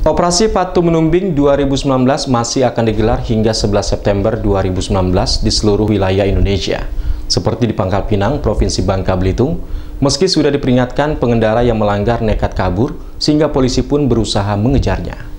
Operasi Patu Menumbing 2019 masih akan digelar hingga 11 September 2019 di seluruh wilayah Indonesia, seperti di Pangkal Pinang, Provinsi Bangka Belitung, meski sudah diperingatkan pengendara yang melanggar nekat kabur, sehingga polisi pun berusaha mengejarnya.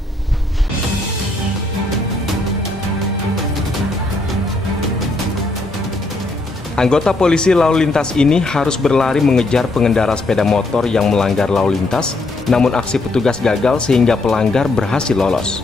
Anggota polisi lalu lintas ini harus berlari mengejar pengendara sepeda motor yang melanggar lalu lintas, namun aksi petugas gagal sehingga pelanggar berhasil lolos.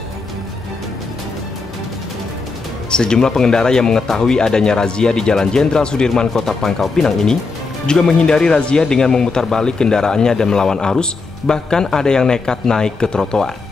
Sejumlah pengendara yang mengetahui adanya razia di Jalan Jenderal Sudirman Kota Pangkal Pinang ini juga menghindari razia dengan memutar balik kendaraannya dan melawan arus, bahkan ada yang nekat naik ke trotoar.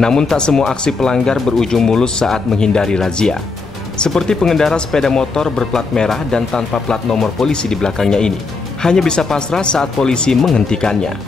Namun tak semua aksi pelanggar berujung mulus saat menghindari razia. Seperti pengendara sepeda motor berplat merah dan tanpa plat nomor polisi di belakangnya ini, hanya bisa pasrah saat polisi menghentikannya.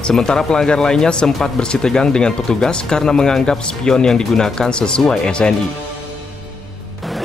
Sementara pelanggar lainnya sempat bersitegang dengan petugas karena menganggap spion yang digunakan sesuai SNI.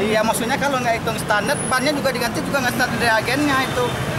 Iya, maksudnya kalau nggak hitung standar, bannya juga diganti juga nggak standar reagennya itu.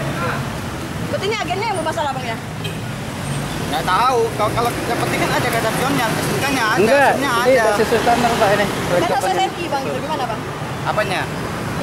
Berarti ini agennya yang bermasalah bang ya? Nggak tahu. Kalau kalau yang penting kan ada kata pionnya, kesulitannya ada, Enggak, ini ada. sesuai standar Pak ini. Harus SNI bang, gitu gimana bang? Apanya?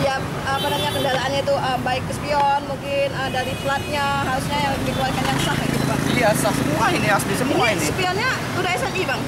Ya apa namanya kendaraannya itu uh, baik ke spion mungkin uh, dari platnya harusnya yang dikeluarkan yang sah gitu bang. Iya, sah semua ini, asli semua Ini ini. spionnya udah SNI bang?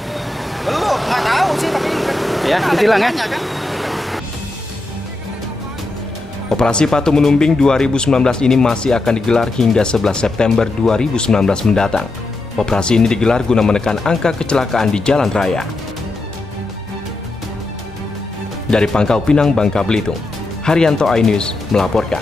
Belum, nggak tahu sih, tapi Ya, ditilang ya. kan? Operasi Patu Menumbing 2019 ini masih akan digelar hingga 11 September 2019 mendatang. Operasi ini digelar guna menekan angka kecelakaan di jalan raya. Dari Pangkal Pinang, Bangka Belitung, Haryanto Ainus melaporkan.